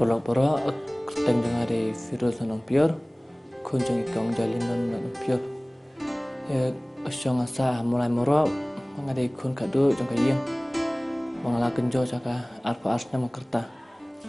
Poro teng ada virus nang pior kun jang ikong jalin nang pior. Ya asyong asa mulai moro ada kun kado jang kayeng mangala kenjo jaka arpa arsna makerta.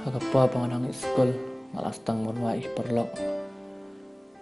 Aga pa panganang iskol ngalas tang monwa ih perlok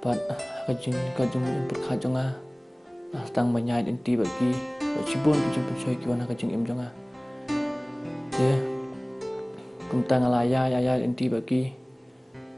pat kajing kajing berkajong ah tang banyak inti bagi cibun kajing pensoi kiwana kajing im jong ah ya kumta ngalaya ya inti bagi.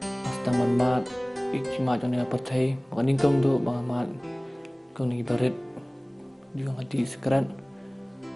Asta man mat ikima jone pathai maning kong do bang mat kong ni barit. Di ang hati sekran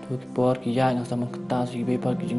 tu ki por ki ya nang sama keta si be par ki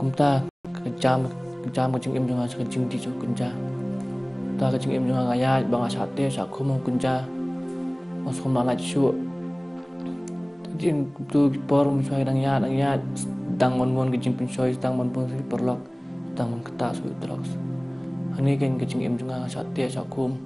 kumta kejam kejam ke jingim jong ke jingdi jo kunja ta ke jingim jong ngaya bang asate sa khum kunja os khum la tu por mu sai dang ya dang ya tang mon mon kecing pensoi tang mon pun si perlok tang mon ketak su terus ani kan kecing im junga satya sakum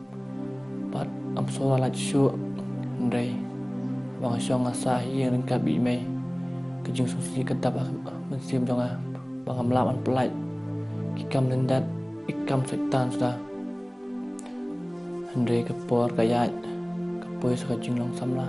pat am so la chu ndai bang syong asa hi yang ka bi mai. Kecing susi ketap men sim junga. Bang am lawan pelai kikam lendat ikam setan sudah ndai kepor kayat kepoi sakajing long samla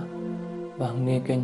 bang ni kan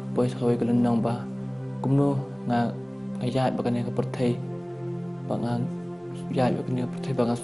kepoi sakawai kelendang bah kumno nga nga yai ba kanya ka perthai ba nga yai ba kanya perthai ba nga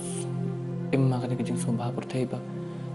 im ma kanya kajing sumba perthai ba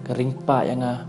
ka ring pa ya nga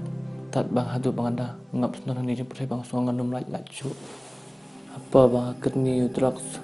tat bang hadu bang anda ngap sunan ni jing perthai bang songa num lai lai chu. Apa ba kerni drugs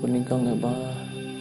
kuning kang nga ba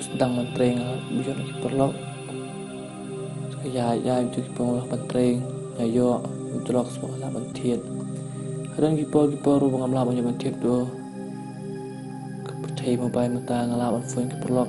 sedang mentreng bisa lagi perlu ya ya itu kita thầy mà bài mà ta ngala ban phun ke perlok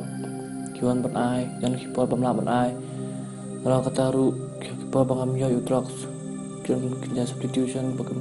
kiwan ban ai dan ki por bam la ban ai. Kalau kata ru ki por bang am yo utrox kiwan kinja substitution bagam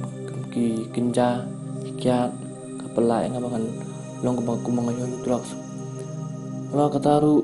ki kinja kiat kapelai ngabangan long bang kumang yo utrox kalau kata ru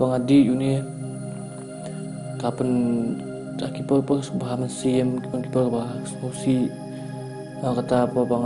bang adi ki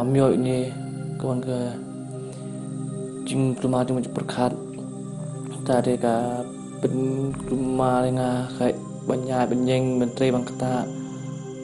am yo ini kawan ke jing rumah jing macam perkat tadi ka ben rumah nga kai banyak benyeng menteri bang kata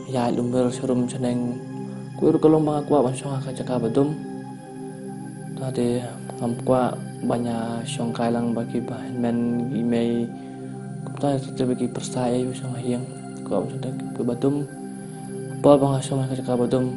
ya lumber serum ceneng kuir kalau bang aku bang syong ka jaka badum tadi ngam kwa banyak syong kai lang bagi bahan men email kita tetap bagi syong hiang. Ko bang syong ke badum apa bang syong ka jaka badum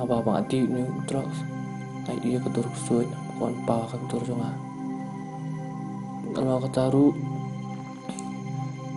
apa bang ati drugs ai iya ketur suit kon pa kan tur jonga kalau kataru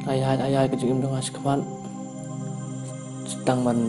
ayah ayah ke jengim dong askaman sedang man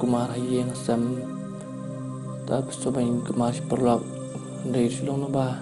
kumar yang sam. Tapi coba yang kemar si perlak dari sulung naba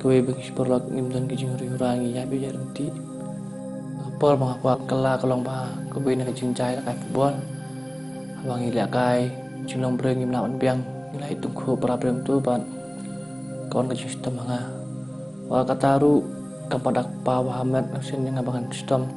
kue bagi si perlak ngim dan kejing ri urangi ya biar nanti apa bang aku kela kalong ba kue nak kejing cai lah kai futbol abang ilia kai. Jilong berengim lawan biang nilai tungku problem tu ban kawan ke sistem nga wa kataru kepada pa Muhammad nasin yang abangan sistem?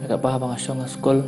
Ya pa bang asong school.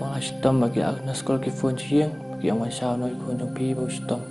Bang sistem bagi na school ki chiang bagi ang wansaw no ikon yung pi bo sistem.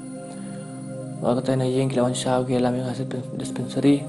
Wa kata na yeng kila wansaw ki lam yang hasil dispensary.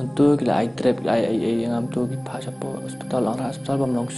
Untuk kila ai trap kila ai yang am tu ki pa po hospital orang hospital bam long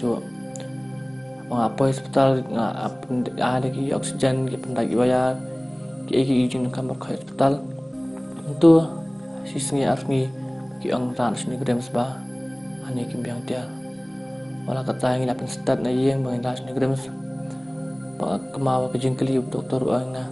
show mga apa hospital ada ki oksigen ki pendak bayar? Ki ki izin kamar ke hospital. Itu sisngi arni ki ang tan sini grem sba ani kim biang dia wala kata yang ilapan stat na yeng bang ilas ni grem pa kemawa ke jengkeli doktor ang na.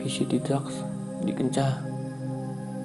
PCD drugs di kencah.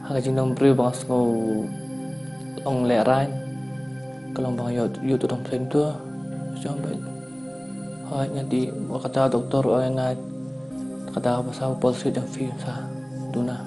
Haga jing dong bre bang sko ong le rain. Kalau bang yo yo tu dong pen tu sampai hai nanti kata doktor orang ngat kata pasal polisi dan fi sa tuna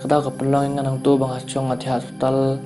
kata ka pelang yang nang tu bang asyong ngati hospital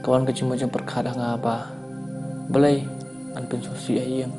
kawan ke cuma perkada ngapa belai an pensosi ayang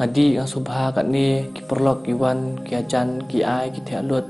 ngadi yang subha kat ni ki perlok ki wan ki ajan ki ai ki thia lut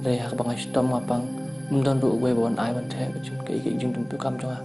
le hak bang asyom ngapang mundon ru gue bon ai ban the ke cim ke ke jing tum kam jonga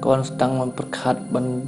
kawan sedang memperkat ban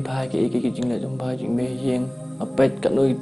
bài cái cái cái chính là trong bài chính mê hiền ở bệt cả nơi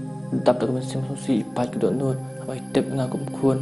tập được mình xem số xì bài cái đoạn luôn bài tiếp nga cũng khuôn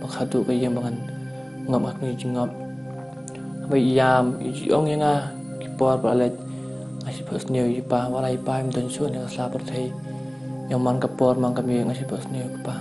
bakhatu ka yem bangan ngam ak ni jingap bai yam i ong yenga ki por palet ngasi pas new i pa walai pa im don suan yang sla thei yang man ka por mang ka mi ngasi pas new pa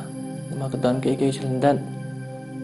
ma ka don ke ke dan.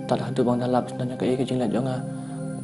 Tak hadu bang dalap dan ka ke jinglat jonga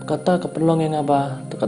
kata ka perlong yang ba ta ka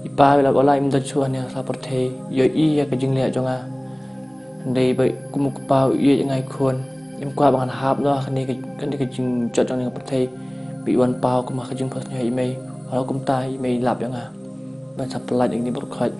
ipa bila im da chu ane sa parthe yo i ya ka jingle jonga dei ba kumuk pa ye ngai khon im kwa bang hab no khani ka khani ka jing chot jong ning parthe pi wan pa ko ma ka jing phas nyai mai alo kum ta i mai lap jonga ba sa plat ing ni bor khaj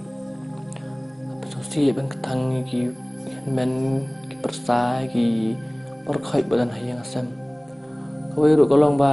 so si bang thang ki men ki persa ki bor khaj badan hayang sam ko ru ko long ba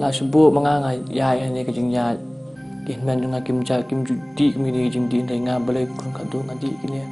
la shubu manga ngai yai ane ka jing yai ki men nga kim cha kim ju di mi ni jing di ndai nga balai kun ka du nga di kini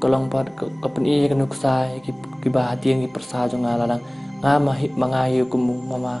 kolong pa ka pen i ka nuk sai ki ki ba hati yang ki persa jong nga ladang nga ma mangayu kum mama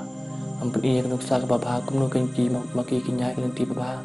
ampun iya kan sa ka baba kum no kan ki maki kinya kan ti baba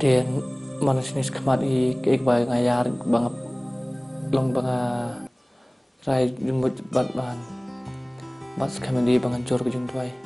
den manusia kamat i ke ba ngayar bang long banga rai jumut bat ban bat di bang jor ke jung tuai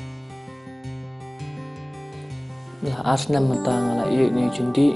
នេះអាស្នមតាងឡាយនេះជិនទី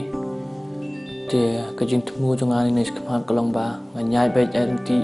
ទេកជិនធ្មូចងាននេះខ្មានកឡងបាងាញ៉ៃបេចអិនទី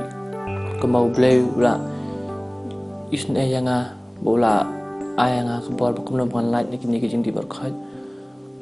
កមោប្លេវឡាអ៊ីស្នេយ៉ាងងាបូឡាអាយងាកបលបកនំបានឡាយនេះនេះកជិនទីបរខៃ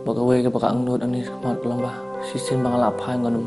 បកវេកបកអងនោះនេះខ្មានកឡងបាស៊ីសិនបងឡាផាងងនំ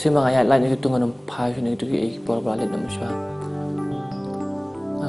សិមងាយឡាយនេះទុងងនំផាយនេះទុគីអីបលបឡាលេនំស្វា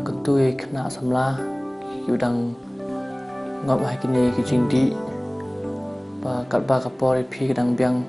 កន្ទួយខ្នាសម្លាយូដង ngop hai kini ki jing di ba kat ba ka por phi dang biang.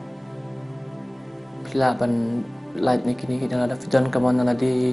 Pila ban light niki niki dang ada fijan kamana na di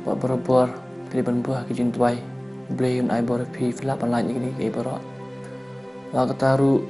ba bor kri ban buah ki jin tuai ble yun ai bor phi ni ki bor wa ka taru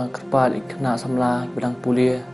ang kerpa ikna samla bidang pulia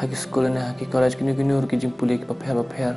hagi sekolah ni hagi college kini kini ur ki jin pulia ki paper paper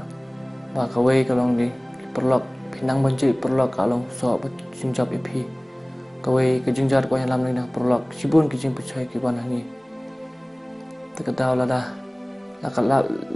ba ka wei kalong di perlok pinang banci perlok kalong so ba jin job ipi ka wei ka jin jar ko yang lam ni perlok sibun ki jin percaya ki wan ni tak tahu lah dah lakat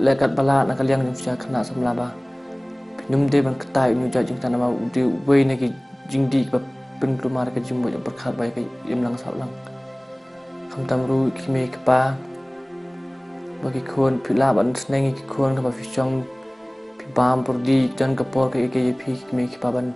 lekat bala nak kalian yang sudah kena samla ba num de ban ktai nu ja jing tanama de wei ne ki jing di ba pen klumar ka jing bo jang perkhat bai ka im lang sa lang kham tam ru ki me ka pa ba ki khon phila ban sneng ki khon ka ba fi chong pi bam por di jan ka por ka ke phi ki me ki pa ban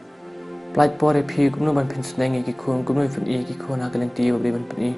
Blackboard AP គំនូបានភិនស្នេងគីខូនគំនូវិនអ៊ីគីខូនហាកលិនទីបបបានពិនអ៊ី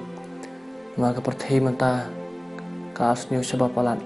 មកប្រទេមតាកាសញូឆបបឡាត់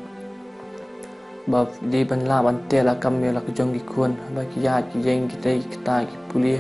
បបឌីបានឡាបានតេឡាកម្មលាកជងគីខូនបាគីយ៉ាគីយ៉េងគីតេគីតាគីពូលី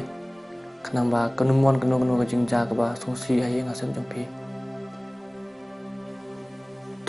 ខ្នាំបាកនុមនកនុកនុកជាងចាកបាសុងស៊ីហើយងាសិនចងភី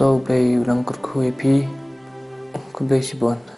តោបេយូឡងគ្រខុយភីគុបេស៊ីបន